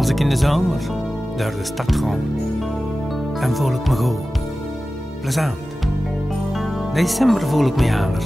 Als ik in de zomer door de stad ga, dan voel ik me goed. Plezant. December voel ik me anders.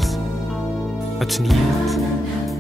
Het sneeuwt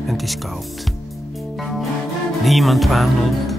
en het is koud. Niemand wandelt,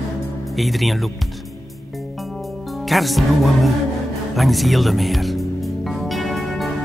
iedereen loopt. Kerstbomen langs heel de meer.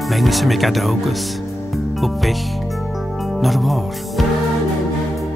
Mensen met cadeautjes op weg naar waar.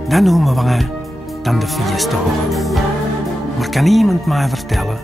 Dan noemen we dan de feestdagen. Maar kan iemand mij vertellen,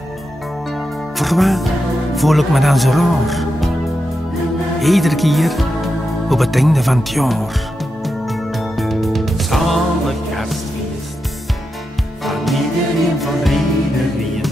voor wat voel ik me dan zo raar? Iedere keer op het einde van het jaar. Zalig kerstfeest van iedereen, van iedereen.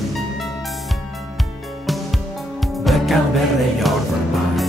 We kan weer een jaar voorbij,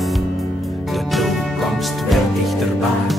de toekomst weer dichterbij.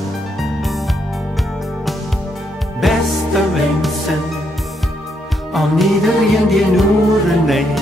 Aan iedereen die noeren neemt,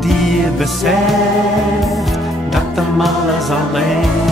die beseft dat hem alles alleen.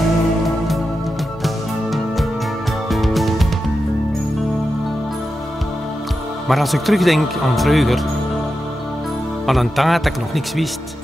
Maar als ik terugdenk aan vroeger, aan een tijd dat ik nog niks wist,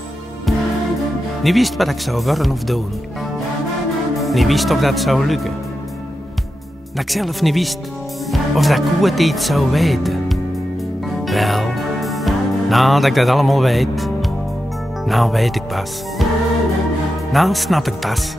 niet wist wat ik zou worden of doen, niet wist of dat zou lukken, dat ik zelf niet wist of dat ik goed iets zou weten. Wel, nadat ik dat allemaal weet, nou weet ik pas. Nou snap ik pas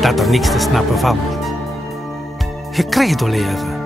dat er niks te snappen valt. Je krijgt door leven.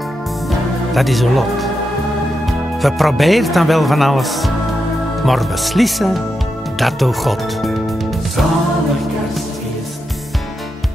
Dat is een lot. Je probeert dan wel van alles, maar beslissen, dat doet God. Zalig kerstfeest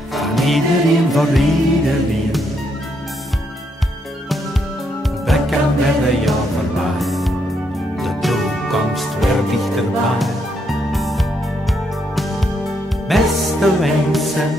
van iedereen voor iedereen. Dichterbij. Beste wensen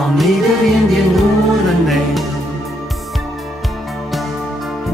aan iedereen die noeren neemt,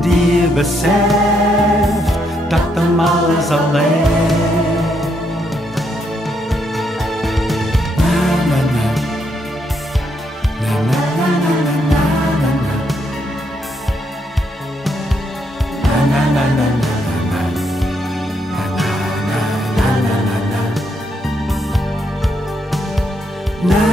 die beseft dat hem alles alleen.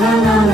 na na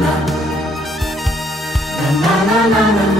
na na na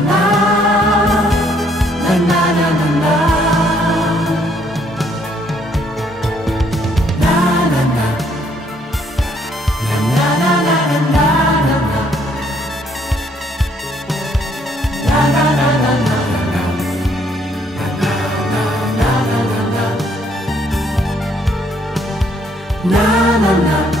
na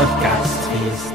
zonnig kerstfeest.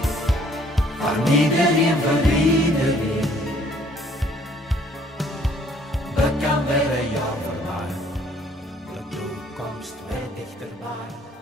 Van iedereen voor iedereen. We kan weer een jaar voorbij. De toekomst weer dichterbij.